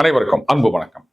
அனைவருக்கும் அன்பு வணக்கம்.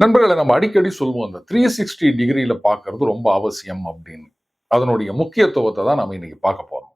நண்பர்களை நம்ம அடிக்கடி சொல்லுவோம் அந்த த்ரீ சிக்ஸ்டி டிகிரியில பார்க்கறது ரொம்ப அவசியம் அப்படின்னு. அதனுடைய முக்கியத்துவத்தை தான் நம்ம இன்னைக்கு பார்க்க போறோம்.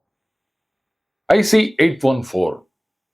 ஐசி எயிட் ஒன் ஃபோர்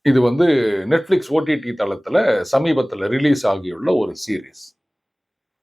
இது வந்து நெட்ஃபிளிக்ஸ் ஓடிடி தளத்துல சமீபத்தில் ரிலீஸ் ஆகியுள்ள ஒரு சீரீஸ்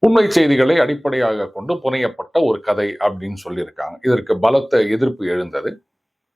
உண்மை செய்திகளை அடிப்படையாக கொண்டு புனையப்பட்ட ஒரு கதை அப்படின்னு சொல்லியிருக்காங்க. இதற்கு பலத்த எதிர்ப்பு எழுந்தது.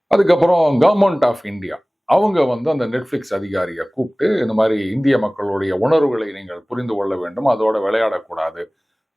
அதுக்கப்புறம் கவர்மெண்ட் ஆஃப் இந்தியா அவங்க வந்து அந்த நெட்ஃப்ளிக்ஸ் அதிகாரியை கூப்பிட்டு இந்த மாதிரி இந்திய மக்களுடைய உணர்வுகளை நீங்கள் புரிந்து கொள்ள வேண்டும் அதோட விளையாடக்கூடாது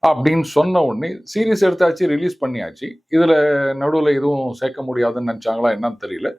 அப்படின்னு சொன்ன உடனே சீரீஸ் எடுத்தாச்சு ரிலீஸ் பண்ணியாச்சு. இதில் நடுவில் எதுவும் சேர்க்க முடியாதுன்னு நினச்சாங்களா என்னன்னு தெரியல.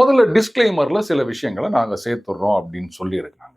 முதல்ல டிஸ்க்ளைமரில் சில விஷயங்களை நாங்கள் சேர்த்துடுறோம் அப்படின்னு சொல்லியிருக்காங்க.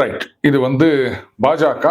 ரைட் இது வந்து பாஜக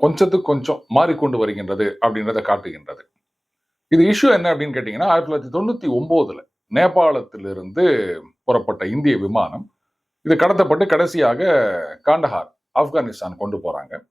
கொஞ்சத்துக்கு கொஞ்சம் மாறிக்கொண்டு வருகின்றது அப்படின்றத காட்டுகின்றது. இது இஷ்யூ என்ன அப்படின்னு கேட்டிங்கன்னா ஆயிரத்தி தொள்ளாயிரத்தி தொண்ணூற்றி ஒம்போதில் நேபாளத்திலிருந்து புறப்பட்ட இந்திய விமானம் இது கடத்தப்பட்டு கடைசியாக காண்டஹார் ஆப்கானிஸ்தான் கொண்டு போறாங்க.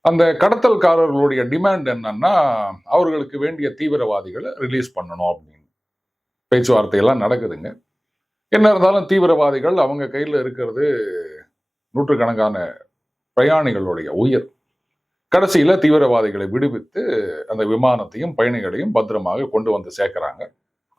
அந்த கடத்தல்காரர்களுடைய டிமாண்ட் என்னன்னா அவர்களுக்கு வேண்டிய தீவிரவாதிகளை ரிலீஸ் பண்ணணும் அப்படின்னு. பேச்சுவார்த்தையெல்லாம் நடக்குதுங்க. என்ன இருந்தாலும் தீவிரவாதிகள் அவங்க கையில் இருக்கிறது நூற்றுக்கணக்கான பிரயாணிகளுடைய உயிர். கடைசியில தீவிரவாதிகளை விடுவித்து அந்த விமானத்தையும் பயணிகளையும் பத்திரமாக கொண்டு வந்து சேர்க்குறாங்க.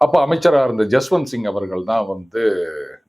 அப்போ அமைச்சராக இருந்த ஜஸ்வந்த் சிங் அவர்கள் தான் வந்து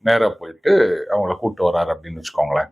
நேராக போயிட்டு அவங்கள கூப்பிட்டு வராரு அப்படின்னு வச்சுக்கோங்களேன்.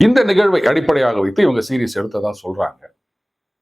இந்த நிகழ்வை அடிப்படையாக வைத்து இவங்க சீரியஸ் எடுத்ததா சொல்றாங்க.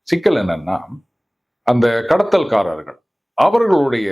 சிக்கல் என்னன்னா அந்த கடத்தல்காரர்கள் அவர்களுடைய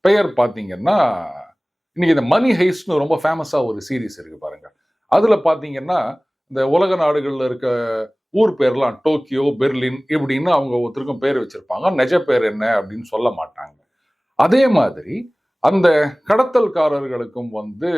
பெயர் பார்த்தீங்கன்னா இன்னைக்கு இந்த மணி ஹைஸ்ட்னு ரொம்ப ஃபேமஸாக ஒரு சீரீஸ் இருக்கு பாருங்க. அதில் பார்த்தீங்கன்னா இந்த உலக நாடுகளில் இருக்க ஊர் பேர்லாம் டோக்கியோ பெர்லின் இப்படின்னு அவங்க ஒருத்தருக்கும் பேர் வச்சிருப்பாங்க. நெஜ பேர் என்ன அப்படின்னு சொல்ல மாட்டாங்க. அதே மாதிரி அந்த கடத்தல்காரர்களுக்கும் வந்து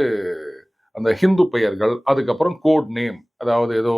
அந்த ஹிந்து பெயர்கள் அதுக்கப்புறம் கோட் நேம் அதாவது ஏதோ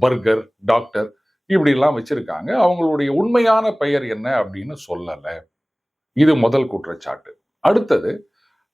பர்கர் டாக்டர் இப்படிலாம் வச்சிருக்காங்க. அவங்களுடைய உண்மையான பெயர் என்ன அப்படின்னு சொல்லலை. இது முதல் குற்றச்சாட்டு. அடுத்தது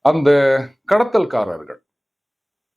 அந்த கடத்தல்காரர்கள்.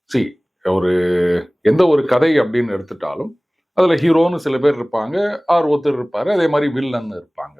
சி ஒரு எந்த ஒரு கதை அப்படின்னு எடுத்துட்டாலும் அதில் ஹீரோன்னு சில பேர் இருப்பாங்க ஆர் ஒருத்தர் இருப்பார் அதே மாதிரி வில்லன்னு இருப்பாங்க.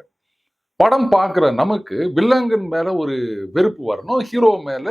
படம் பார்க்குற நமக்கு வில்லங்கன் மேல ஒரு வெறுப்பு வரணும் ஹீரோ மேல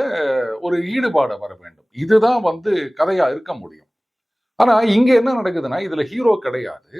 ஒரு ஈடுபாடு வர வேண்டும். இதுதான் வந்து கதையா இருக்க முடியும். ஆனா இங்கே என்ன நடக்குதுன்னா இதுல ஹீரோ கிடையாது.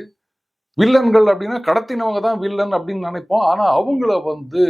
வில்லன்கள் அப்படின்னா கடத்தினவங்க தான் வில்லன் அப்படின்னு நினைப்போம். ஆனா அவங்கள வந்து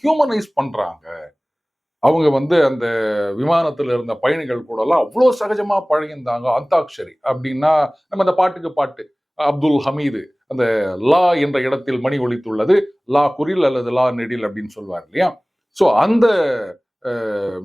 ஹியூமனைஸ் பண்றாங்க. அவங்க வந்து அந்த விமானத்தில் இருந்த பயணிகள் கூடலாம் அவ்வளோ சகஜமா பழகியிருந்தாங்க. அந்தாக்ஷரி அப்படின்னா நம்ம அந்த பாட்டுக்கு பாட்டு அப்துல் ஹமீது. அந்த லா என்ற இடத்தில் மணி ஒலித்துள்ளது லா குரில் அல்லது லா நெடில் அப்படின்னு சொல்லுவார் இல்லையா? ஸோ அந்த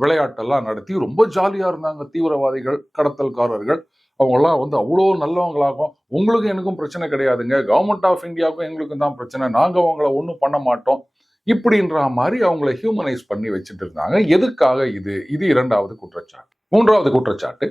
விளையாட்டெல்லாம் நடத்தி ரொம்ப ஜாலியா இருந்தாங்க தீவிரவாதிகள் கடத்தல்காரர்கள். அவங்கெல்லாம் வந்து அவ்வளோ நல்லவங்களாகும் உங்களுக்கும் எனக்கும் பிரச்சனை கிடையாதுங்க. கவர்மெண்ட் ஆஃப் இந்தியாவுக்கும் எங்களுக்கும் தான் பிரச்சனை. நாங்க அவங்கள ஒன்றும் பண்ண மாட்டோம். இப்படின்ற மாதிரி அவங்கள ஹியூமனைஸ் பண்ணி வச்சுட்டு இருந்தாங்க. எதுக்காக இது? இது இரண்டாவது குற்றச்சாட்டு. மூன்றாவது குற்றச்சாட்டு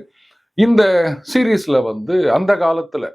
இந்த சீரீஸில் வந்து அந்த காலத்தில்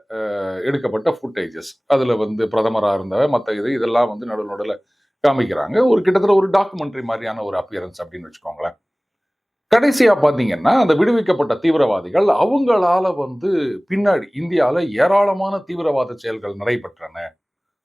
எடுக்கப்பட்ட ஃபுட்டேஜஸ் அதில் வந்து பிரதமராக இருந்தவ மற்ற இது இதெல்லாம் வந்து நடுவு நடுவில் காமிக்கிறாங்க. ஒரு கிட்டத்தட்ட ஒரு டாக்குமெண்ட்ரி மாதிரியான ஒரு அப்பியரன்ஸ் அப்படின்னு வச்சுக்கோங்களேன். கடைசியா பார்த்தீங்கன்னா அந்த விடுவிக்கப்பட்ட தீவிரவாதிகள் அவங்களால வந்து பின்னாடி இந்தியாவில் ஏராளமான தீவிரவாத செயல்கள் நடைபெற்றன.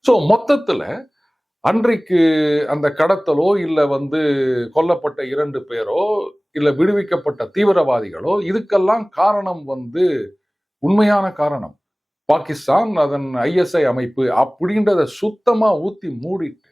ஸோ மொத்தத்தில் அன்றைக்கு அந்த கடத்தலோ இல்லை வந்து கொல்லப்பட்ட இரண்டு பேரோ இல்லை விடுவிக்கப்பட்ட தீவிரவாதிகளோ இதுக்கெல்லாம் காரணம் வந்து உண்மையான காரணம். பாகிஸ்தான் அதன் ஐஎஸ்ஐ அமைப்பு அப்படின்றத சுத்தமா ஊத்தி மூடிட்டு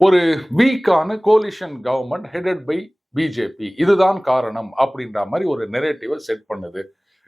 ஒரு வீக்கான coalition government headed by BJP இதுதான் காரணம் அப்படின்ற மாதிரி ஒரு நெரேட்டிவை செட் பண்ணுது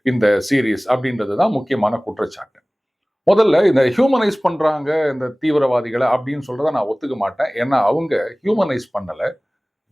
இந்த சீரீஸ் அப்படின்றது தான் முக்கியமான குற்றச்சாட்டு. முதல்ல இந்த ஹியூமனைஸ் பண்ணுறாங்க இந்த தீவிரவாதிகளை அப்படின்னு சொல்கிறத நான் ஒத்துக்க மாட்டேன். ஏன்னா அவங்க ஹியூமனைஸ் பண்ணலை.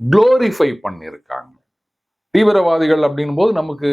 குளோரிஃபை பண்ணியிருக்காங்க தீவிரவாதிகள் அப்படின் போது நமக்கு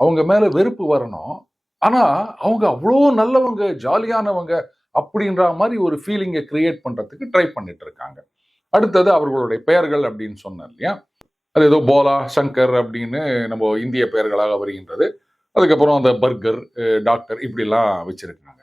அவங்க மேல வெறுப்பு வரணும். ஆனா அவங்க அவ்வளோ நல்லவங்க ஜாலியானவங்க அப்படின்ற மாதிரி ஒரு ஃபீலிங்கை கிரியேட் பண்றதுக்கு ட்ரை பண்ணிட்டு இருக்காங்க. அடுத்தது அவர்களுடைய பெயர்கள் அப்படின்னு சொன்னேன் இல்லையா? அது ஏதோ போலா சங்கர் அப்படின்னு நம்ம இந்திய பெயர்களாக வருகின்றது. அதுக்கப்புறம் அந்த பர்கர் டாக்டர் இப்படிலாம் வச்சிருக்காங்க.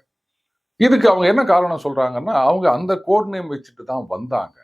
இதுக்கு அவங்க என்ன காரணம் சொல்றாங்கன்னா அவங்க அந்த கோட் நேம் வச்சுட்டு தான் வந்தாங்க.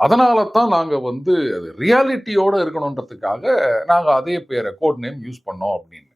அதனால தான் நாங்க வந்து அது ரியாலிட்டியோட இருக்கணுன்றதுக்காக நாங்க அதே பேரை கோட் நேம் யூஸ் பண்ணோம் அப்படின்னு.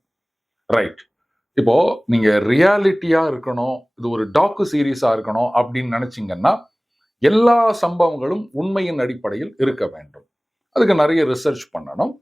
ரைட் இப்போ நீங்க ரியாலிட்டியா இருக்கணும் இது ஒரு டாக்கு சீரீஸாக இருக்கணும் அப்படின்னு நினைச்சீங்கன்னா எல்லா சம்பவங்களும் உண்மையின் அடிப்படையில் இருக்க வேண்டும். அதுக்கு நிறைய ரிசர்ச் பண்ணணும்.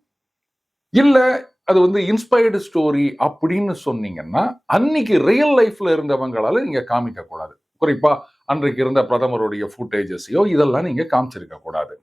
இல்லை அது வந்து இன்ஸ்பயர்டு ஸ்டோரி அப்படின்னு சொன்னீங்கன்னா அன்னைக்கு ரியல் லைஃப்ல இருந்தவங்களால நீங்க காமிக்க கூடாது குறிப்பா அன்றைக்கு இருந்த பிரதமருடைய ஃபுட்டேஜஸையோ இதெல்லாம் நீங்க காமிச்சிருக்க கூடாது.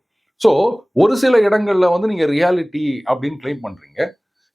ஸோ ஒரு சில இடங்கள்ல வந்து நீங்க ரியாலிட்டி அப்படின்னு கிளைம் பண்றீங்க.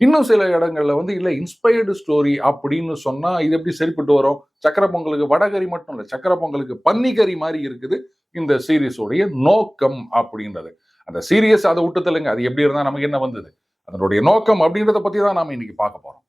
இன்னும் சில இடங்கள்ல வந்து இல்ல இன்ஸ்பயர்டு ஸ்டோரி அப்படின்னு சொன்னா இது எப்படி சரிப்பட்டு வரும்? சக்கரை பொங்கலுக்கு வடகறி மட்டும் இல்ல சக்கர பொங்கலுக்கு பன்னிக்கறி மாதிரி இருக்குது இந்த சீரீஸோடைய நோக்கம் அப்படின்றது. அந்த சீரியஸ் அதை விட்டு அது எப்படி இருந்தால் நமக்கு என்ன வந்தது? அதனுடைய நோக்கம் அப்படின்றத பற்றி தான் நாம இன்னைக்கு பார்க்க போறோம்.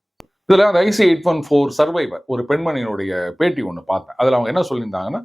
இதுல அந்த IC eight one four survivor ஒரு பெண்மணியினுடைய பேட்டி ஒன்று பார்த்தேன். அதில் அவங்க என்ன சொல்லியிருந்தாங்கன்னா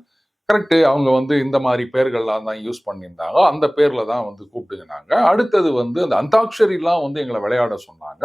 கரெக்டு அவங்க வந்து இந்த மாதிரி பேர்கள்லாம் தான் யூஸ் பண்ணியிருந்தாங்க. அந்த பேரில் தான் வந்து கூப்பிடுங்கனாங்க அடுத்தது வந்து அந்த அந்தாக்ஷரிலாம் வந்து எங்களை விளையாட சொன்னாங்க.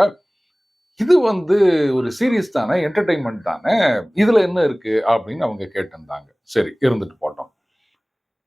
இது வந்து ஒரு சீரியஸ் தானே என்டர்டைன்மெண்ட் தானே இதில் என்ன இருக்குது அப்படின்னு அவங்க கேட்டிருந்தாங்க. சரி இருந்துட்டு போட்டோம்.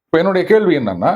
இப்போ என்னுடைய கேள்வி என்னன்னா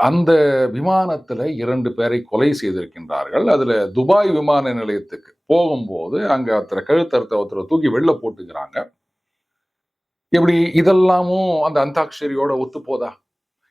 அந்த விமானத்தில் இரண்டு பேரை கொலை செய்திருக்கின்றார்கள். அதில் துபாய் விமான நிலையத்துக்கு போகும்போது அங்கே ஒருத்தரை கழுத்தரத்தை ஒருத்தரை தூக்கி வெளில போட்டுக்கிறாங்க. இப்படி இதெல்லாமும் அந்த அந்தாக்ஷரியோட ஒத்து போதா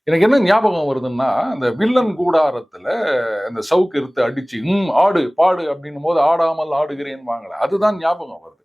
எனக்கு என்ன ஞாபகம் வருதுன்னா அந்த வில்லன் கூடாரத்துல அந்த சவுக்கு இருத்து அடிச்சு ம் ஆடு பாடு அப்படின்னும் போது ஆடாமல் ஆடுகிறேன் வாங்கல. அதுதான் ஞாபகம் வருது.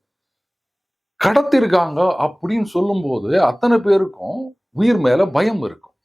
கடத்திருக்காங்க அப்படின்னு சொல்லும்போது அத்தனை பேருக்கும் உயிர் மேல பயம் இருக்கும்.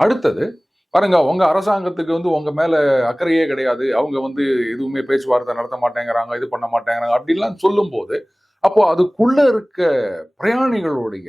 அடுத்தது பாருங்க உங்க அரசாங்கத்துக்கு வந்து உங்க மேல அக்கறையே கிடையாது. அவங்க வந்து எதுவுமே பேச்சுவார்த்தை நடத்த மாட்டேங்கிறாங்க இது பண்ண மாட்டேங்கிறாங்க அப்படின்லாம் சொல்லும்போது அப்போ அதுக்குள்ள இருக்க பிரயாணிகளுடைய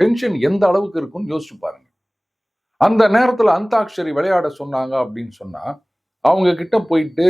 டென்ஷன் எந்த அளவுக்கு இருக்கும்னு யோசிச்சு பாருங்க. அந்த நேரத்துல அந்தாக்ஷரி விளையாட சொன்னாங்க அப்படின்னு சொன்னா அவங்க கிட்ட போயிட்டு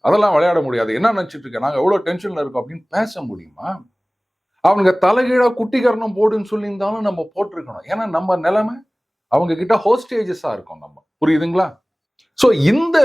அதெல்லாம் விளையாட முடியாது. என்ன நினச்சிட்டு இருக்க? நாங்கள் எவ்வளோ டென்ஷன்ல இருக்கோம். அப்படின்னு பேச முடியுமா? அவங்க தலைகீழா குட்டிகரணம் போடுன்னு சொல்லியிருந்தாலும் நம்ம போட்டிருக்கணும். ஏன்னா நம்ம நிலைமை அவங்க கிட்ட ஹோஸ்டேஜஸா இருக்கும் நம்ம. புரியுதுங்களா? ஸோ இந்த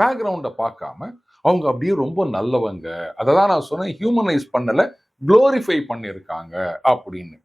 பேக்ரவுண்டை பார்க்காம அவங்க அப்படியே ரொம்ப நல்லவங்க. அதை தான் நான் சொன்னேன் ஹியூமனைஸ் பண்ணலை. குளோரிஃபை பண்ணியிருக்காங்க அப்படின்னு.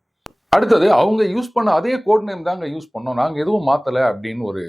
அடுத்தது அவங்க யூஸ் பண்ண அதே கோட் நேம் தாங்க யூஸ் பண்ணோம். நாங்கள் எதுவும் மாற்றலை அப்படின்னு ஒரு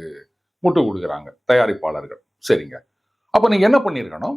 முட்டு கொடுக்குறாங்க தயாரிப்பாளர்கள். சரிங்க. அப்போ நீங்க என்ன பண்ணியிருக்கணும்?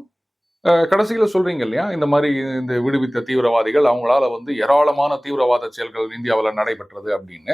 கடைசியில் சொல்றீங்க இல்லையா? இந்த மாதிரி இந்த விடுவித்த தீவிரவாதிகள் அவங்களால வந்து ஏராளமான தீவிரவாத செயல்கள் இந்தியாவில் நடைபெற்றது அப்படின்னு.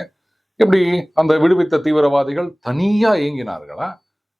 எப்படி அந்த விடுவித்த தீவிரவாதிகள் தனியாக இயங்கினார்களா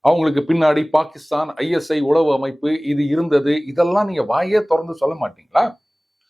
அவங்களுக்கு பின்னாடி பாகிஸ்தான் ஐஎஸ்ஐ உளவு அமைப்பு இது இருந்தது இதெல்லாம் நீங்கள் வாயே திறந்து சொல்ல மாட்டீங்களா?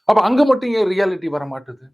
அப்போ அங்கே மட்டும் ஏன் ரியாலிட்டி வர மாட்டுது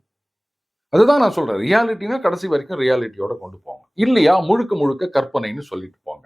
அதுதான் நான் சொல்கிறேன் ரியாலிட்டினா கடைசி வரைக்கும் ரியாலிட்டியோட கொண்டு போங்க. இல்லையா? முழுக்க முழுக்க கற்பனைன்னு சொல்லிட்டு போங்க.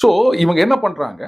ஸோ இவங்க என்ன பண்ணுறாங்க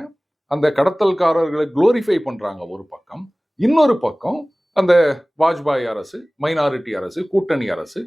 அந்த கடத்தல்காரர்களை குளோரிஃபை பண்ணுறாங்க ஒரு பக்கம். இன்னொரு பக்கம் அந்த வாஜ்பாய் அரசு மைனாரிட்டி அரசு கூட்டணி அரசு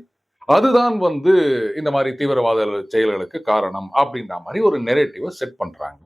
அதுதான் வந்து இந்த மாதிரி தீவிரவாத செயல்களுக்கு காரணம் அப்படின்ற மாதிரி ஒரு நெரேட்டிவை செட் பண்ணுறாங்க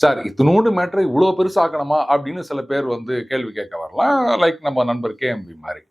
சார் இத்தினோண்டு மேட்டரை இவ்வளோ பெருசாக்கணுமா? அப்படின்னு சில பேர் வந்து கேள்வி கேட்க வரலாம். லைக் நம்ம நண்பர் கேஎம்பி மாதிரி.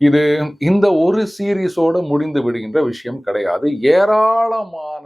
இது இந்த ஒரு சீரீஸோட முடிந்து விடுகின்ற விஷயம் கிடையாது. ஏராளமான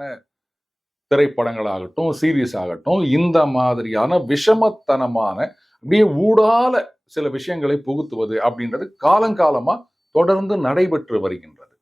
திரைப்படங்களாகட்டும் சீரீஸ் ஆகட்டும் இந்த மாதிரியான விஷமத்தனமான அப்படியே ஊடால சில விஷயங்களை புகுத்துவது அப்படின்றது காலங்காலமா தொடர்ந்து நடைபெற்று வருகின்றது.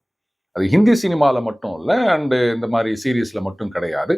அது ஹிந்தி சினிமாவில் மட்டும் இல்லை அண்டு இந்த மாதிரி சீரீஸில் மட்டும் கிடையாது.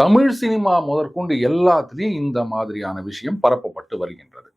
தமிழ் சினிமா முதற்கொண்டு எல்லாத்துலேயும் இந்த மாதிரியான விஷயம் பரப்பப்பட்டு வருகின்றது.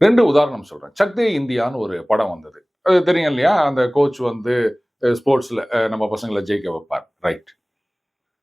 ரெண்டு உதாரணம் சொல்கிறேன் சக்தே இந்தியான்னு ஒரு படம் வந்தது. அது தெரியும் இல்லையா? அந்த கோச் வந்து ஸ்போர்ட்ஸில் நம்ம பசங்களை ஜெயிக்க வைப்பார். ரைட்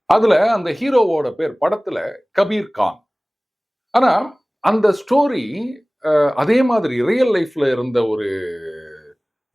அதில் அந்த ஹீரோவோட பேர் படத்தில் கபீர் கான். ஆனால் அந்த ஸ்டோரி அதே மாதிரி ரியல் லைஃப்ல இருந்த ஒரு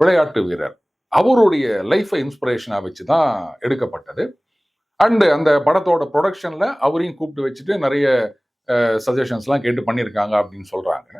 விளையாட்டு வீரர் அவருடைய லைஃப்பை இன்ஸ்பிரேஷனாக வச்சு தான் எடுக்கப்பட்டது. அண்டு அந்த படத்தோட ப்ரொடக்ஷனில் அவரையும் கூப்பிட்டு வச்சுட்டு நிறைய சஜஷன்ஸ்லாம் கேட்டு பண்ணியிருக்காங்க அப்படின்னு சொல்றாங்க.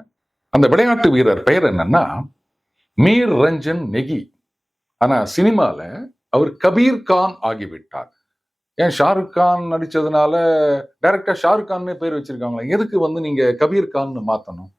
அந்த விளையாட்டு வீரர் பெயர் என்னன்னா மீர் ரஞ்சன் நெகி. ஆனா சினிமால அவர் கபீர் கான் ஆகிவிட்டார். ஏன்? ஷாருக் கான் நடிச்சதுனால டைரக்டாக ஷாருக் கான்னே பேர் வச்சிருக்காங்களா எதுக்கு வந்து நீங்க கபீர் கான்னு மாத்தணும்?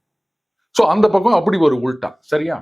ஸோ அந்த பக்கம் அப்படி ஒரு உல்ட்டா சரியா?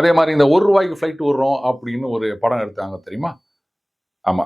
அதே மாதிரி இந்த ஒரு ரூபாய்க்கு ஃப்ளைட் விடுறோம் அப்படின்னு ஒரு படம் எடுத்தாங்க தெரியுமா? ஆமா.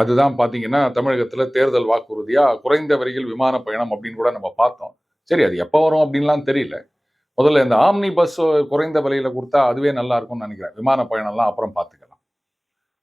அதுதான் பார்த்தீங்கன்னா தமிழகத்துல தேர்தல் வாக்குறுதியா குறைந்த வரியில் விமான பயணம் அப்படின்னு கூட நம்ம பார்த்தோம். சரி அது எப்போ வரும் அப்படின்லாம் தெரியல. முதல்ல இந்த ஆம்னி பஸ் குறைந்த விலையில கொடுத்தா அதுவே நல்லா இருக்கும்னு நினைக்கிறேன். விமான பயணம்லாம் அப்புறம் பார்த்துக்கலாம்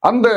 அந்த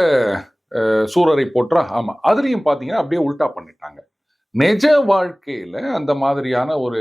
சூரரை போற்றா ஆமா. அதுலேயும் பார்த்தீங்கன்னா அப்படியே உல்டா பண்ணிட்டாங்க. நிஜ வாழ்க்கையில அந்த மாதிரியான ஒரு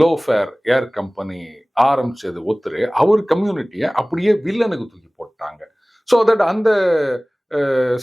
லோ ஃபேர் ஏர் கம்பெனி ஆரம்பிச்சது ஒத்துரு. அவர் கம்யூனிட்டியை அப்படியே வில்லனுக்கு தூக்கி போட்டாங்க. ஸோ தட் அந்த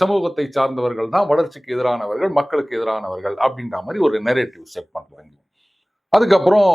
சமூகத்தை சார்ந்தவர்கள் தான் வளர்ச்சிக்கு எதிரானவர்கள் மக்களுக்கு எதிரானவர்கள் அப்படின்ற மாதிரி ஒரு நெரேட்டிவ் செட் பண்ணுறாங்க அதுக்கப்புறம்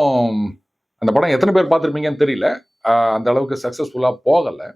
அந்த படம் எத்தனை பேர் பார்த்துருப்பீங்கன்னு தெரியல. அந்த அளவுக்கு சக்ஸஸ்ஃபுல்லாக போகலை.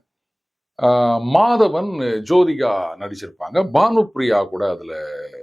மாதவன் ஜோதிகா நடிச்சிருப்பாங்க. பானுப்ரியா கூட அதில்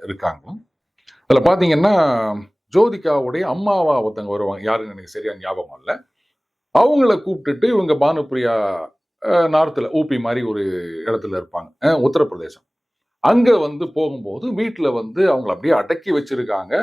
இருக்காங்க. அதில் பார்த்தீங்கன்னா ஜோதிகாவுடைய அம்மாவா ஒருத்தங்க வருவாங்க. யாருன்னு எனக்கு சரியான ஞாபகம் இல்லை. அவங்கள கூப்பிட்டுட்டு இவங்க பானுப்ரியா நார்த்தில் ஊபி மாதிரி ஒரு இடத்துல இருப்பாங்க. உத்தரப்பிரதேசம். அங்கே வந்து போகும்போது வீட்டில் வந்து அவங்கள அப்படியே அடக்கி வச்சிருக்காங்க.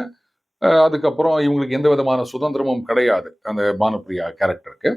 அதுக்கப்புறம் இவங்களுக்கு எந்த விதமான சுதந்திரமும் கிடையாது. அந்த பானுப்பிரியா கேரக்டருக்கு.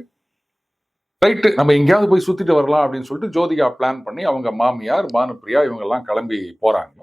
ரைட்டு நம்ம எங்கேயாவது போய் சுற்றிட்டு வரலாம் அப்படின்னு சொல்லிட்டு ஜோதிகா பிளான் பண்ணி அவங்க மாமியார் பானுப்பிரியா இவங்கெல்லாம் கிளம்பி போறாங்க.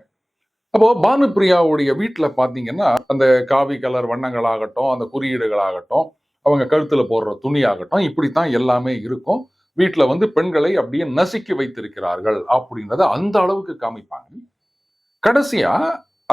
அப்போது பானுப்பிரியாவுடைய வீட்டில் பார்த்தீங்கன்னா அந்த காவி கலர் வண்ணங்களாகட்டும் அந்த குறியீடுகளாகட்டும் அவங்க கழுத்தில் போடுற துணியாகட்டும் இப்படித்தான் எல்லாமே இருக்கும். வீட்டில் வந்து பெண்களை அப்படியே நசுக்கி வைத்திருக்கிறார்கள் அப்படின்றத அந்த அளவுக்கு காமிப்பாங்க. கடைசியா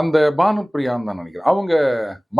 அந்த பானுப்ரியான்னு தான் நினைக்கிறேன். அவங்க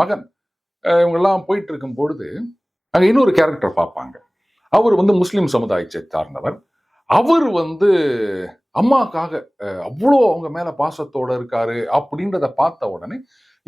மகன் இவங்கெல்லாம் போயிட்டு இருக்கும் பொழுது அங்க இன்னொரு கேரக்டர் பார்ப்பாங்க. அவர் வந்து முஸ்லீம் சமுதாயத்தை சார்ந்தவர். அவர் வந்து அம்மாக்காக அவ்வளோ அவங்க மேல பாசத்தோட இருக்காரு அப்படின்றத பார்த்த உடனே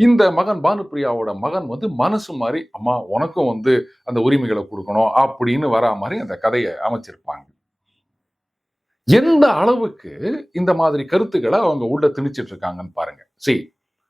இந்த மகன் பானுப்பிரியாவோட மகன் வந்து மனசு மாதிரி அம்மா உனக்கும் வந்து அந்த உரிமைகளை கொடுக்கணும் அப்படின்னு வரா மாதிரி அந்த கதையை அமைச்சிருப்பாங்க. எந்த அளவுக்கு இந்த மாதிரி கருத்துக்களை அவங்க உள்ள திணிச்சிட்டு இருக்காங்கன்னு பாருங்க. சரி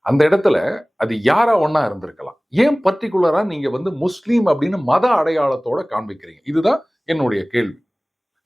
அந்த இடத்துல அது யாரா ஒன்னா இருந்திருக்கலாம். ஏன் பர்டிகுலரா நீங்க வந்து முஸ்லீம் அப்படின்னு மத அடையாளத்தோட காண்பிக்கிறீங்க? இதுதான் என்னுடைய கேள்வி.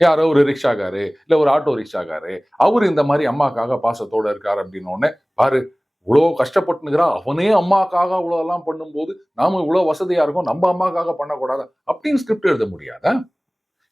யாரோ ஒரு ரிக்ஷாக்காரு இல்ல ஒரு ஆட்டோ ரிக்ஷாக்காரு அவர் இந்த மாதிரி அம்மாக்காக பாசத்தோட இருக்காரு அப்படின்னு உடனே பாரு இவ்வளோ கஷ்டப்பட்டுனுங்கிறா அவனே அம்மாக்காக இவ்வளோ எல்லாம் பண்ணும்போது நாம இவ்வளோ வசதியா இருக்கோம். நம்ம அம்மாக்காக பண்ணக்கூடாதா? அப்படின்னு ஸ்கிரிப்ட் எழுத முடியாதா?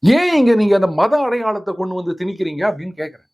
ஏன் இங்க நீங்க அந்த மத அடையாளத்தை கொண்டு வந்து திணிக்கிறீங்க அப்படின்னு கேட்குறேன்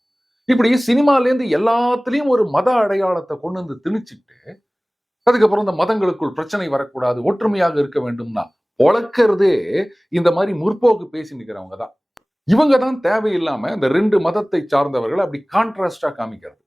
இப்படி சினிமாலேருந்து எல்லாத்துலயும் ஒரு மத அடையாளத்தை கொண்டு வந்து திணிச்சுட்டு அதுக்கப்புறம் இந்த மதங்களுக்குள் பிரச்சனை வரக்கூடாது ஒற்றுமையாக இருக்க வேண்டும்னா பொழக்கிறதே இந்த மாதிரி முற்போக்கு பேசி நிற்கிறவங்க தான் இவங்க தான் தேவையில்லாம இந்த ரெண்டு மதத்தை சார்ந்தவர்கள் அப்படி கான்ட்ராஸ்டா காமிக்கிறது.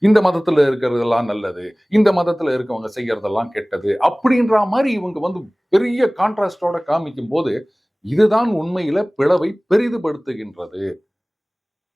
இந்த மதத்துல இருக்கிறதெல்லாம் நல்லது இந்த மதத்துல இருக்கவங்க செய்யறதெல்லாம் கெட்டது அப்படின்ற மாதிரி இவங்க வந்து பெரிய கான்ட்ராஸ்டோட காமிக்கும் போது இதுதான் உண்மையில பிளவை பெரிதுபடுத்துகின்றது.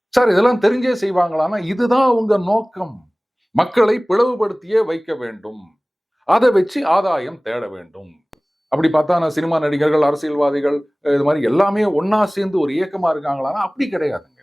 சார் இதெல்லாம் தெரிஞ்சே செய்வாங்களான்னா இதுதான் உங்க நோக்கம். மக்களை பிளவுபடுத்தியே வைக்க வேண்டும். அதை வச்சு ஆதாயம் தேட வேண்டும். அப்படி பார்த்தா நான் சினிமா நடிகர்கள் அரசியல்வாதிகள் இது மாதிரி எல்லாமே ஒன்னா சேர்ந்து ஒரு இயக்கமா இருக்காங்களான்னா அப்படி கிடையாதுங்க.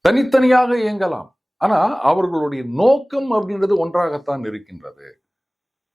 தனித்தனியாக இயங்கலாம். ஆனா அவர்களுடைய நோக்கம் அப்படின்றது ஒன்றாகத்தான் இருக்கின்றது.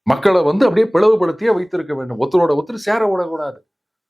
மக்களை வந்து அப்படியே பிளவுபடுத்தியே வைத்திருக்க வேண்டும். ஒருத்தரோட ஒருத்தர் சேர விடக்கூடாது.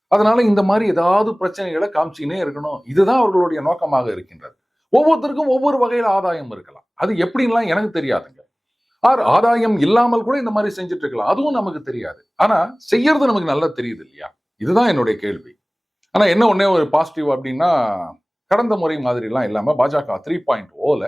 அதனால இந்த மாதிரி ஏதாவது பிரச்சனைகளை காமிச்சினே இருக்கணும். இதுதான் அவர்களுடைய நோக்கமாக இருக்கின்றது. ஒவ்வொருத்தருக்கும் ஒவ்வொரு வகையில ஆதாயம் இருக்கலாம். அது எப்படின்லாம் எனக்கு தெரியாதுங்க. ஆர் ஆதாயம் இல்லாமல் கூட இந்த மாதிரி செஞ்சுட்டு இருக்கலாம். அதுவும் நமக்கு தெரியாது. ஆனா செய்யறது நமக்கு நல்லா தெரியுது இல்லையா? இதுதான் என்னுடைய கேள்வி. ஆனா என்ன ஒன்னே ஒரு பாசிட்டிவ் அப்படின்னா கடந்த முறை மாதிரிலாம் இல்லாம பாஜக த்ரீ பாயிண்ட் ஓல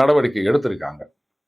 நடவடிக்கை எடுத்திருக்காங்க.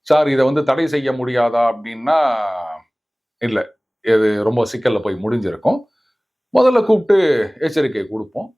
சார் இதை வந்து தடை செய்ய முடியாதா அப்படின்னா இல்லை. இது ரொம்ப சிக்கலில் போய் முடிஞ்சிருக்கும். முதல்ல கூப்பிட்டு எச்சரிக்கை கொடுப்போம்.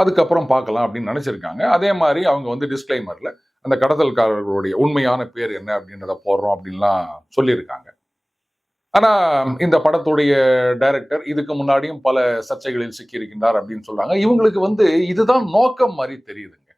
அதுக்கப்புறம் பார்க்கலாம் அப்படின்னு நினச்சிருக்காங்க. அதே மாதிரி அவங்க வந்து டிஸ்க்ளைமரில் அந்த கடத்தல்காரர்களுடைய உண்மையான பேர் என்ன அப்படின்றத போடுறோம் அப்படின்லாம் சொல்லியிருக்காங்க. ஆனால் இந்த படத்துடைய டைரக்டர் இதுக்கு முன்னாடியும் பல சர்ச்சைகளில் சிக்கியிருக்கின்றார் அப்படின்னு சொல்கிறாங்க இவங்களுக்கு வந்து இதுதான் நோக்கம் மாதிரி தெரியுதுங்க.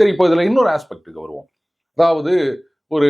சரி இப்போ இதில் இன்னொரு ஆஸ்பெக்ட்டுக்கு வருவோம். அதாவது ஒரு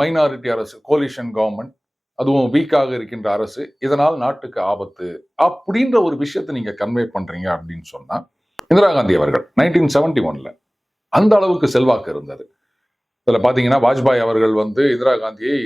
மைனாரிட்டி அரசு கோலிஷன் கவர்மெண்ட் அதுவும் வீக்காக இருக்கின்ற அரசு இதனால் நாட்டுக்கு ஆபத்து அப்படின்ற ஒரு விஷயத்தை நீங்க கன்வே பண்றீங்க அப்படின்னு சொன்னா இந்திரா காந்தி அவர்கள் நைன்டீன் செவன்டி ஒன்ல அந்த அளவுக்கு செல்வாக்கு இருந்தது. இதில் பாத்தீங்கன்னா வாஜ்பாய் அவர்கள் வந்து இந்திரா காந்தியை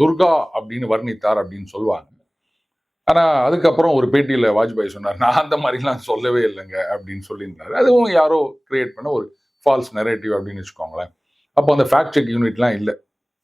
துர்கா அப்படின்னு வர்ணித்தார் அப்படின்னு சொல்லுவாங்க. ஆனா அதுக்கப்புறம் ஒரு பேட்டியில வாஜ்பாய் சொன்னார் நான் அந்த மாதிரிலாம் சொல்லவே இல்லைங்க அப்படின்னு சொல்லியிருந்தாரு. அதுவும் யாரோ கிரியேட் பண்ண ஒரு ஃபால்ஸ் நெரேட்டிவ் அப்படின்னு வச்சுக்கோங்களேன். அப்போ அந்த ஃபேக்ட் செக் யூனிட்லாம் இல்லை.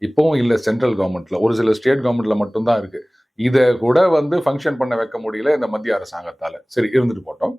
இப்போவும் இல்லை சென்ட்ரல் கவர்மெண்ட்ல ஒரு சில ஸ்டேட் கவர்மெண்ட்டில் மட்டும்தான் இருக்கு. இதை கூட வந்து ஃபங்க்ஷன் பண்ண வைக்க முடியல இந்த மத்திய அரசாங்கத்தால. சரி இருந்துட்டு போட்டோம்.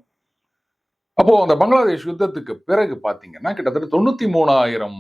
அப்போது அந்த பங்களாதேஷ் யுத்தத்துக்கு பிறகு பார்த்தீங்கன்னா கிட்டத்தட்ட தொண்ணூத்தி மூணாயிரம்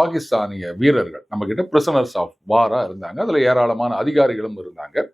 பாகிஸ்தானிய வீரர்கள் நம்மக்கிட்ட கிட்ட பிரிசனர்ஸ் ஆஃப் வாரா இருந்தாங்க. அதில் ஏராளமான அதிகாரிகளும் இருந்தாங்க.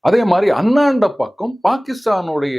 அதே மாதிரி அண்ணாண்ட பக்கம் பாகிஸ்தானுடைய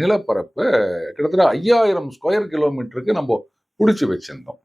நிலப்பரப்பை கிட்டத்தட்ட ஐயாயிரம் ஸ்கொயர் கிலோமீட்டருக்கு நம்ம பிடிச்சி வச்சிருந்தோம்.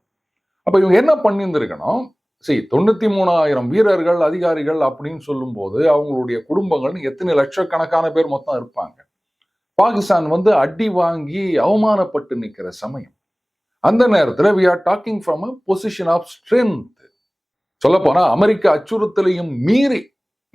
அப்ப இவங்க என்ன பண்ணியிருந்திருக்கணும்? சரி தொண்ணூத்தி மூணாயிரம் வீரர்கள் அதிகாரிகள் அப்படின்னு சொல்லும்போது அவங்களுடைய குடும்பங்கள்னு எத்தனை லட்சக்கணக்கான பேர் மொத்தம் இருப்பாங்க. பாகிஸ்தான் வந்து அடி வாங்கி அவமானப்பட்டு நிக்கிற சமயம். அந்த நேரத்துல we are talking from a position of strength சொல்ல போனா அமெரிக்க அச்சுறுத்தலையும் மீறி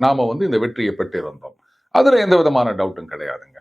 நாம வந்து இந்த வெற்றியை பெற்றிருந்தோம். அதுல எந்த விதமான டவுட்டும் கிடையாதுங்க.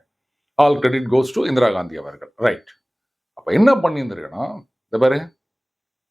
All credit goes to Indira Gandhi அவர்கள். ரைட் அப்ப என்ன பண்ணியிருந்திருக்கணும்? இந்த பாரு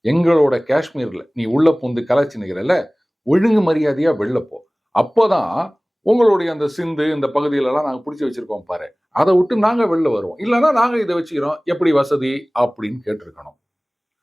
எங்களோட காஷ்மீரில் நீ உள்ளே பூந்து கலாச்சி நிற்கிறல்ல ஒழுங்கு மரியாதையாக வெளில போ. அப்போதான் உங்களுடைய அந்த சிந்து இந்த பகுதியிலலாம் நாங்கள் பிடிச்சி வச்சிருக்கோம் பாரு. அதை விட்டு நாங்கள் வெளில வருவோம். இல்லைன்னா நாங்கள் இதை வச்சுக்கிறோம். எப்படி வசதி? அப்படின்னு கேட்டிருக்கணும்.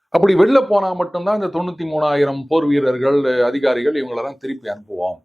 அப்படி வெளில போனால் மட்டும்தான் இந்த தொண்ணூத்தி மூணாயிரம் போர் வீரர்கள் அதிகாரிகள் இவங்களெல்லாம் திருப்பி அனுப்புவோம்.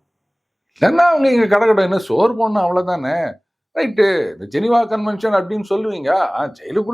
இல்லைன்னா அவங்க இங்கே கடை என்ன சோறு போடணும் அவ்வளோதானே ரைட்டு இந்த ஜெனிவா கன்வென்ஷன் அப்படின்னு சொல்லுவீங்க. ஆ,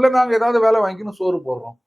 நாங்கள் ஏதாவது வேலை வாங்கின்னு சோறு போடுறோம்.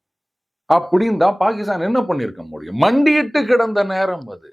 அப்படின்னு தான் பாகிஸ்தான் என்ன பண்ணியிருக்க முடியும்? மண்டியிட்டு கிடந்த நேரம் அது.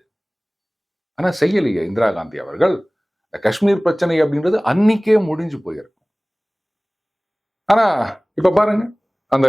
ஆனா செய்யலையே இந்திரா காந்தி அவர்கள். இந்த காஷ்மீர் பிரச்சனை அப்படின்றது அன்னைக்கே முடிஞ்சு போயிருக்கும். ஆனா இப்ப பாருங்க. அந்த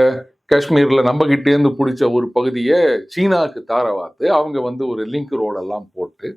காஷ்மீர்ல நம்ம கிட்டே இருந்து பிடிச்ச ஒரு பகுதியை சீனாக்கு தாரவாத்து அவங்க வந்து ஒரு லிங்க் ரோடெல்லாம் போட்டு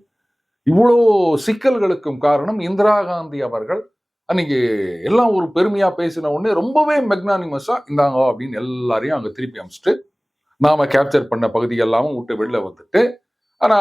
இவ்வளோ சிக்கல்களுக்கும் காரணம் இந்திரா காந்தி அவர்கள். அன்னைக்கு எல்லாம் ஒரு பெருமையா பேசின உடனே ரொம்பவே மெக்னானிமஸா இந்தாங்க அப்படின்னு எல்லாரையும் அங்க திருப்பி அமிச்சிட்டு நாம கேப்சர் பண்ண பகுதியெல்லாம் விட்டு வெளில வந்துட்டு ஆனா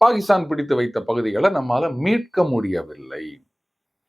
பாகிஸ்தான் பிடித்து வைத்த பகுதிகளை நம்மால மீட்க முடியவில்லை.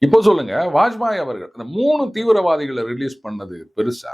இப்போ சொல்லுங்க வாஜ்பாய் அவர்கள் அந்த மூணு தீவிரவாதிகளை ரிலீஸ் பண்ணது பெருசா?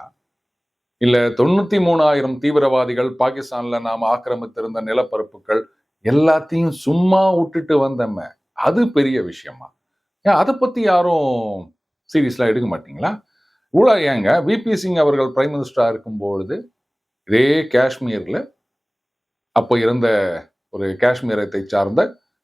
இல்ல தொண்ணூத்தி மூணாயிரம் தீவிரவாதிகள் பாகிஸ்தான்ல நாம ஆக்கிரமித்திருந்த நிலப்பரப்புகள் எல்லாத்தையும் சும்மா விட்டுட்டு வந்தம்ம அது பெரிய விஷயமா? ஏன் அதை பத்தி யாரும் சீரியஸ்லாம் எடுக்க மாட்டீங்களா? இவ்வளோ ஏங்க விபி சிங் அவர்கள் பிரைம் மினிஸ்டரா இருக்கும்பொழுது இதே காஷ்மீர்ல அப்போ இருந்த ஒரு காஷ்மீரத்தை சார்ந்த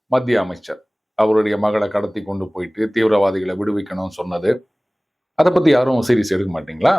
மத்திய அமைச்சர் அவருடைய மகளை கடத்தி கொண்டு போயிட்டு தீவிரவாதிகளை விடுவிக்கணும்னு சொன்னது. அதை பத்தி யாரும் சீரியஸ் எடுக்க மாட்டீங்களா?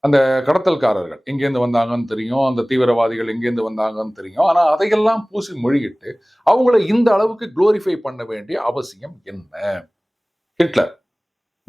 அந்த கடத்தல்காரர்கள் எங்கேருந்து வந்தாங்கன்னு தெரியும் அந்த தீவிரவாதிகள் எங்கேருந்து வந்தாங்கன்னு தெரியும். ஆனா அதையெல்லாம் பூசி மொழிகிட்டு அவங்கள இந்த அளவுக்கு குளோரிஃபை பண்ண வேண்டிய அவசியம் என்ன? ஹிட்லர்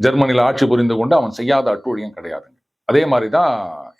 ஜெர்மனியில் ஆட்சி புரிந்து கொண்டு அவன் செய்யாத அட்டூழியம் கிடையாதுங்க. அதே மாதிரி தான்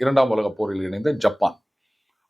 இரண்டாம் உலக போரில் இணைந்த ஜப்பான்.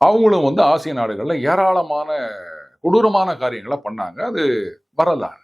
அவங்களும் வந்து ஆசிய நாடுகள்ல ஏராளமான கொடூரமான காரியங்களை பண்ணாங்க. அது வரலாறு.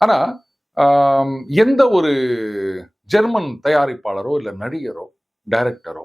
ஆனா எந்த ஒரு ஜெர்மன் தயாரிப்பாளரோ இல்ல நடிகரோ டைரக்டரோ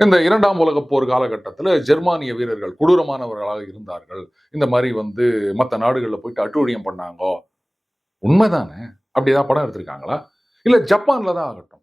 இந்த இரண்டாம் உலக போர் காலகட்டத்தில் ஜெர்மானிய வீரர்கள் கொடூரமானவர்களாக இருந்தார்கள். இந்த மாதிரி வந்து மற்ற நாடுகளில் போயிட்டு அட்டூழியம் பண்ணாங்கோ. உண்மைதானே? அப்படிதான் படம் எடுத்திருக்காங்களா? இல்ல ஜப்பானில் தான் ஆகட்டும்.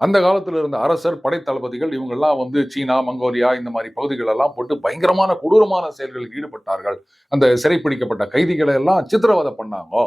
அந்த காலத்துல இருந்த அரசர் படைத்தளபதிகள் இவங்கெல்லாம் வந்து சீனா மங்கோலியா இந்த மாதிரி பகுதிகள் எல்லாம் போட்டு பயங்கரமான கொடூரமான செயல்களில் ஈடுபட்டார்கள். அந்த சிறைப்பிடிக்கப்பட்ட கைதிகளை எல்லாம் சித்திரவதை பண்ணாங்கோ.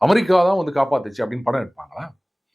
அமெரிக்கா தான் வந்து காப்பாத்துச்சு அப்படின்னு படம் எடுப்பாங்களா?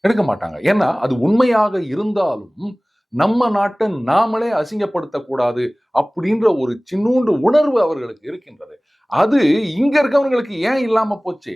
எடுக்க மாட்டாங்க. ஏன்னா அது உண்மையாக இருந்தாலும் நம்ம நாட்டை நாமளே அசிங்கப்படுத்தக்கூடாது அப்படின்ற ஒரு சின்னூண்டு உணர்வு அவர்களுக்கு இருக்கின்றது. அது இங்க இருக்கவங்களுக்கு ஏன் இல்லாம போச்சு?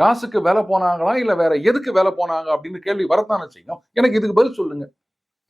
காசுக்கு வேலை போனாங்களா இல்ல வேற எதுக்கு வேலை போனாங்க அப்படின்னு கேள்வி வரத்தானே செய்யும்? எனக்கு இதுக்கு பதில் சொல்லுங்க.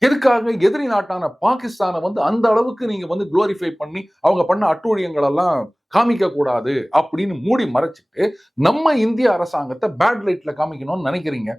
எதுக்காக எதிரி நாட்டான பாகிஸ்தானை வந்து அந்த அளவுக்கு நீங்க வந்து குளோரிஃபை பண்ணி அவங்க பண்ண அட்டூழியங்கள் எல்லாம் காமிக்க கூடாது அப்படின்னு மூடி மறைச்சிட்டு நம்ம இந்திய அரசாங்கத்தை பேட் லைட்ல காமிக்கணும்னு நினைக்கிறீங்க?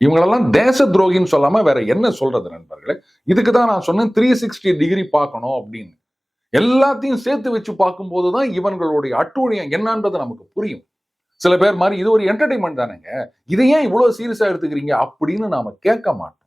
இவங்களெல்லாம் தேச துரோகின்னு சொல்லாம வேற என்ன சொல்றது நண்பர்களே? இதுக்கு தான் நான் சொன்னேன் த்ரீ சிக்ஸ்டி டிகிரி பார்க்கணும் அப்படின்னு. எல்லாத்தையும் சேர்த்து வச்சு பார்க்கும்போது தான் இவங்களுடைய அட்டூழியம் என்னன்றது நமக்கு புரியும். சில பேர் மாதிரி இது ஒரு என்டர்டைன்மெண்ட் தானேங்க. இதை ஏன் இவ்வளவு சீரியஸா எடுத்துக்கிறீங்க அப்படின்னு நாம கேட்க மாட்டோம்.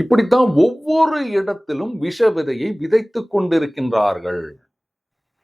இப்படித்தான் ஒவ்வொரு இடத்திலும் விஷ விதையை விதைத்துக் கொண்டிருக்கின்றார்கள்.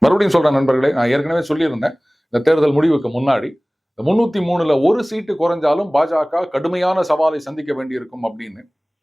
மறுபடியும் சொல்றேன் நண்பர்களே நான் ஏற்கனவே சொல்லியிருந்தேன். இந்த தேர்தல் முடிவுக்கு முன்னாடி இந்த முன்னூத்தி மூணுல ஒரு சீட்டு குறைஞ்சாலும் பாஜக கடுமையான சவாலை சந்திக்க வேண்டியிருக்கும் அப்படின்னு.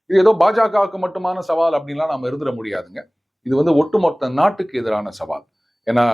இது ஏதோ பாஜகவுக்கு மட்டுமான சவால் அப்படின்லாம் நாம இருந்துட முடியாதுங்க. இது வந்து ஒட்டுமொத்த நாட்டுக்கு எதிரான சவால். ஏன்னா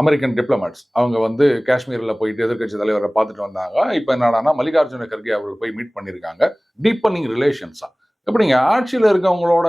அமெரிக்கன் டிப்ளமேட்ஸ் அவங்க வந்து காஷ்மீரில் போயிட்டு எதிர்கட்சி தலைவரை பார்த்துட்டு வந்தாங்க. இப்போ என்னடான்னா மல்லிகார்ஜுன கர்கே அவர்கள் போய் மீட் பண்ணியிருக்காங்க டீப்பனிங் ரிலேஷன்ஸா எப்படிங்க ஆட்சியில் இருக்கவங்களோட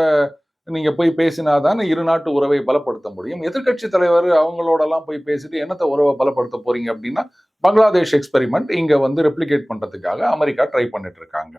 நீங்கள் போய் பேசினாதானே இரு நாட்டு உறவை பலப்படுத்த முடியும். எதிர்க்கட்சி தலைவர் அவங்களோடலாம் போய் பேசிட்டு என்னத்த உறவை பலப்படுத்த போறீங்க அப்படின்னா பங்களாதேஷ் எக்ஸ்பெரிமெண்ட் இங்கே வந்து ரெப்ளிகேட் பண்ணுறதுக்காக அமெரிக்கா ட்ரை பண்ணிட்டு இருக்காங்க.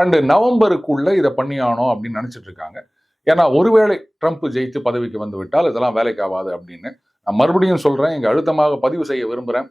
அண்டு நவம்பருக்குள்ளே இதை பண்ணியானோம் அப்படின்னு நினச்சிட்டு இருக்காங்க. ஏன்னா ஒருவேளை ட்ரம்ப் ஜெயித்து பதவிக்கு வந்து விட்டால் இதெல்லாம் வேலைக்கு ஆகாது அப்படின்னு நான் மறுபடியும் சொல்கிறேன் இங்கே அழுத்தமாக பதிவு செய்ய விரும்புறேன்.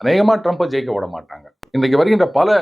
அநேகமா ட்ரம்ப்பை ஜெயிக்க விட மாட்டாங்க. இன்றைக்கு வருகின்ற பல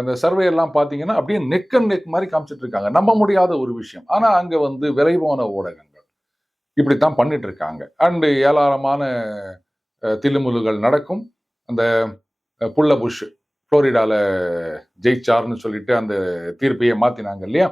அந்த சர்வே எல்லாம் பார்த்தீங்கன்னா அப்படியே நெக் அண்ட் நெக் மாதிரி காமிச்சிட்டு இருக்காங்க. நம்ப முடியாத ஒரு விஷயம். ஆனா அங்க வந்து விரைவான ஊடகங்கள் இப்படித்தான் பண்ணிட்டு இருக்காங்க. அண்டு ஏராளமான தில்லுமுல்லுகள் நடக்கும். அந்த புள்ள புஷ் ஃப்ளோரிடாவில் ஜெயிச்சார்னு சொல்லிட்டு அந்த தீர்ப்பையே மாத்தினாங்க இல்லையா?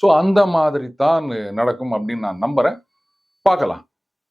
ஸோ அந்த மாதிரி தான் நடக்கும் அப்படின்னு நான் நம்புறேன். பார்க்கலாம்.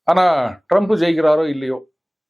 ஆனா ட்ரம்ப் ஜெயிக்கிறாரோ இல்லையோ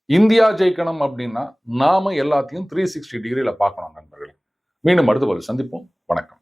இந்தியா ஜெயிக்கணும் அப்படின்னா நாம எல்லாத்தையும் த்ரீ சிக்ஸ்டி டிகிரியில் பார்க்கணும் நண்பர்களே. மீண்டும் அடுத்த ஒரு சந்திப்போம். வணக்கம்.